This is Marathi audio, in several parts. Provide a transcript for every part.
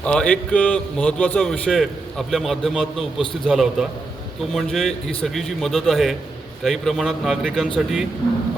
एक महत्त्वाचा विषय आपल्या माध्यमातून उपस्थित झाला होता. तो म्हणजे ही सगळी जी मदत आहे काही प्रमाणात नागरिकांसाठी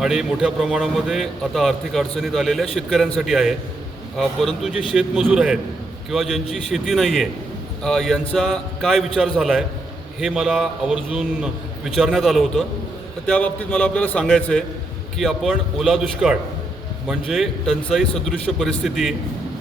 आणि मोठ्या प्रमाणामध्ये आता आर्थिक अडचणीत आलेल्या शेतकऱ्यांसाठी आहे. परंतु जे शेतमजूर आहेत किंवा ज्यांची शेती नाही आहे यांचा काय विचार झाला आहे हे मला आवर्जून विचारण्यात आलं होतं. तर त्या बाबतीत मला आपल्याला सांगायचं आहे की आपण ओला दुष्काळ म्हणजे टंचाई सदृश्य परिस्थिती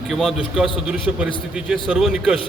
किंवा दुष्काळ सदृश्य परिस्थितीचे सर्व निकष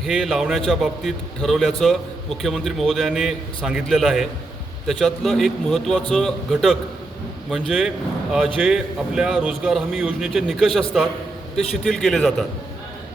हे लावण्याच्या बाबतीत ठरवल्याचं मुख्यमंत्री महोदयाने सांगितलेलं आहे. त्याच्यातलं एक महत्त्वाचं घटक म्हणजे जे आपल्या रोजगार हमी योजनेचे निकष असतात ते शिथिल केले जातात.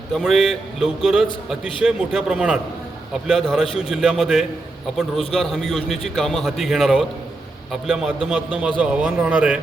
त्यामुळे लवकरच अतिशय मोठ्या प्रमाणात आपल्या धाराशिव जिल्ह्यामध्ये आपण रोजगार हमी योजनेची कामं हाती घेणार आहोत. आपल्या माध्यमातून माझं आव्हान राहणार आहे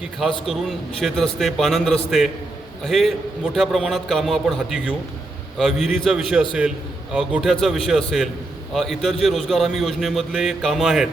की खास करून शेतरस्ते पानंद रस्ते हे मोठ्या प्रमाणात कामं आपण हाती घेऊ. विहिरीचा विषय असेल गोठ्याचा विषय असेल इतर जे रोजगार हमी योजनेमधले कामं आहेत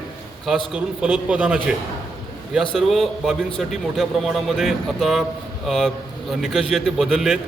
खास करून फलोत्पादनाचे या सर्व बाबींसाठी मोठ्या प्रमाणामध्ये आता निकष जे आहेत ते बदललेत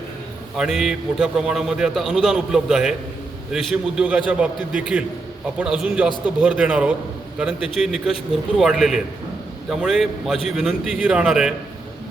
आणि मोठ्या प्रमाणामध्ये आता अनुदान उपलब्ध आहे. रेशीम उद्योगाच्या बाबतीत देखील आपण अजून जास्त भर देणार आहोत कारण त्याचे निकष भरपूर वाढलेले आहेत. त्यामुळे माझी विनंती ही राहणार आहे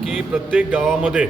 की प्रत्येक गावामध्ये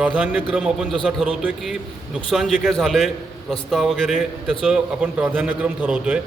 प्राधान्यक्रम आपण जसा ठरवतो आहे की नुकसान जे काय झालं आहे रस्ता वगैरे त्याचं आपण प्राधान्यक्रम ठरवतो आहे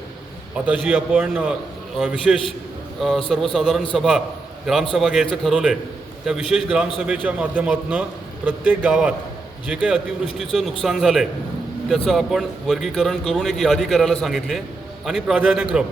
आता जी आपण विशेष सर्वसाधारण सभा ग्रामसभा घ्यायचं ठरवलं आहे त्या विशेष ग्रामसभेच्या माध्यमातून प्रत्येक गावात जे काही अतिवृष्टीचं नुकसान झालं आहे त्याचं आपण वर्गीकरण करून एक यादी करायला सांगितली आणि प्राधान्यक्रम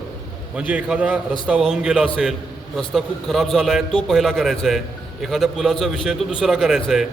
म्हणजे एखादा रस्ता वाहून गेला असेल रस्ता खूप खराब झाला आहे तो पहिला करायचा आहे. एखाद्या पुलाचा विषय तो दुसरा करायचा आहे.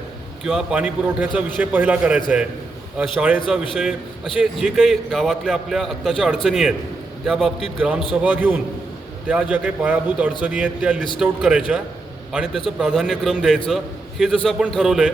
किंवा पाणी पुरवठ्याचा विषय पहिला करायचा आहे शाळेचा विषय असे जे काही गावातल्या आपल्या आत्ताच्या अडचणी आहेत त्या बाबतीत ग्रामसभा घेऊन त्या ज्या काही पायाभूत अडचणी आहेत त्या लिस्ट आऊट करायच्या आणि त्याचं प्राधान्यक्रम द्यायचं. हे जसं आपण ठरवलं आहे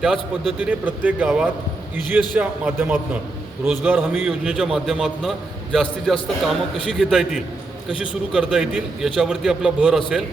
त्याच पद्धतीने प्रत्येक गावात ई जी एसच्या माध्यमातून रोजगार हमी योजनेच्या माध्यमातून जास्तीत जास्त कामं कशी घेता येतील कशी सुरू करता येतील याच्यावरती आपला भर असेल.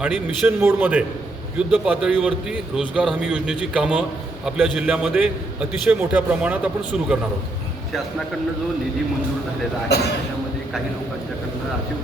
आणि मिशन मोडमध्ये युद्ध पातळीवरती रोजगार हमी योजनेची कामं आपल्या जिल्ह्यामध्ये अतिशय मोठ्या प्रमाणात आपण सुरू करणार आहोत. शासनाकडनं जो निधी मंजूर झालेला आहे त्याच्यामध्ये काही लोकांच्याकडनं अशी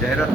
जाहिरात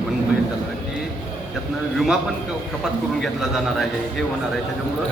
म्हणतोय त्याला की त्यातनं विमा पण क- कपात करून घेतला जाणार आहे हे होणार आहे. त्याच्यामुळं?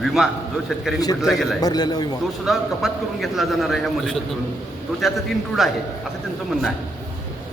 विमा जो शेतकऱ्यांनी भरला गेला विमा. तो सुद्धा कपात करून घेतला जाणार आहे ह्या मदतीतून. तो त्याच्यात इन्क्लूड आहे असं त्यांचं म्हणणं आहे.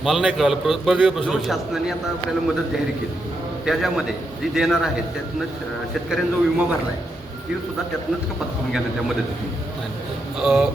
मला नाही कळालं. शासनाने आता आपल्याला मदत जाहीर केली. त्याच्यामध्ये जी देणार आहेत त्यातनं श- शेतकऱ्यांनी जो विमा भरला आहे ती सुद्धा त्यातनंच कपात करून घेणार त्या मदतीतून. अ,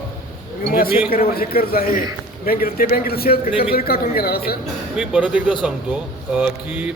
विमा म्हणजे मी शेतकऱ्यावर जे कर्ज आहे. बँकेला ते बँकेला शेतकरी घेणार असं? मी परत एकदा सांगतो की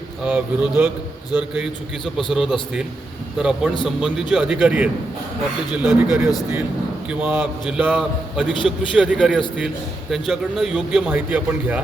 विरोधक जर काही चुकीचं पसरवत असतील तर आपण संबंधित जे अधिकारी आहेत आपले जिल्हाधिकारी असतील किंवा जिल्हा अधीक्षक कृषी अधिकारी असतील त्यांच्याकडनं योग्य माहिती आपण घ्या.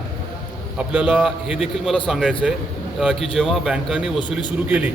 आपल्याला हे देखील मला सांगायचं आहे अ, की जेव्हा बँकांनी वसुली सुरू केली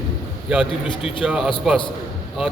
या अतिवृष्टीच्या आसपास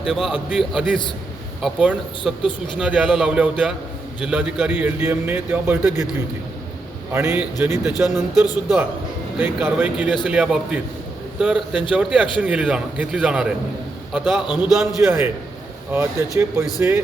तेव्हा अगदी आधीच आपण सक्त सूचना द्यायला लावल्या होत्या. जिल्हाधिकारी एल डी एमने तेव्हा बैठक घेतली होती. आणि ज्यांनी त्याच्यानंतरसुद्धा काही कारवाई केली असेल या बाबतीत तर त्यांच्यावरती ॲक्शन घेतली जाणार घेतली जाणार आहे. आता अनुदान जे आहे त्याचे पैसे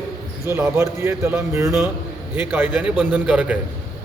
जो लाभार्थी आहे त्याला मिळणं हे कायद्याने बंधनकारक आहे.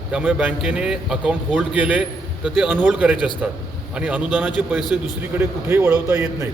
त्यामुळे बँकेने अकाउंट होल्ड केले तर ते अनहोल्ड करायचे असतात. आणि अनुदानाचे पैसे दुसरीकडे कुठेही वळवता येत नाहीत.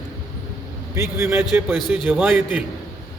पीक विम्याचे पैसे जेव्हा येतील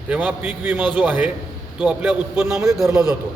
तेव्हा पीक विमा जो आहे तो आपल्या उत्पन्नामध्ये धरला जातो.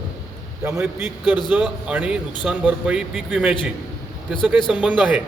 त्यामुळे पीक कर्ज आणि नुकसान भरपाई पीक विम्याची त्याचं काही संबंध आहे.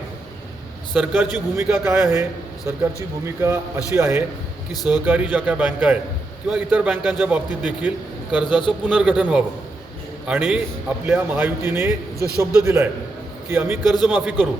सरकारची भूमिका काय आहे? सरकारची भूमिका अशी आहे की सहकारी ज्या काय बँका आहेत किंवा इतर बँकांच्या बाबतीत देखील कर्जाचं पुनर्गठन व्हावं. आणि आपल्या महायुतीने जो शब्द दिला आहे की आम्ही कर्जमाफी करू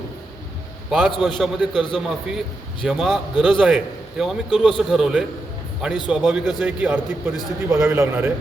पाच वर्षामध्ये कर्जमाफी जेव्हा गरज आहे तेव्हा आम्ही करू असं ठरवलं. आहे आणि स्वाभाविकच आहे की आर्थिक परिस्थिती बघावी लागणार आहे.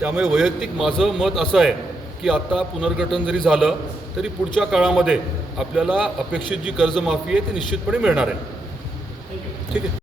त्यामुळे वैयक्तिक माझं मत असं आहे की आत्ता पुनर्गठन जरी झालं तरी पुढच्या काळामध्ये आपल्याला अपेक्षित जी कर्जमाफी आहे ती निश्चितपणे मिळणार आहे. ठीक आहे.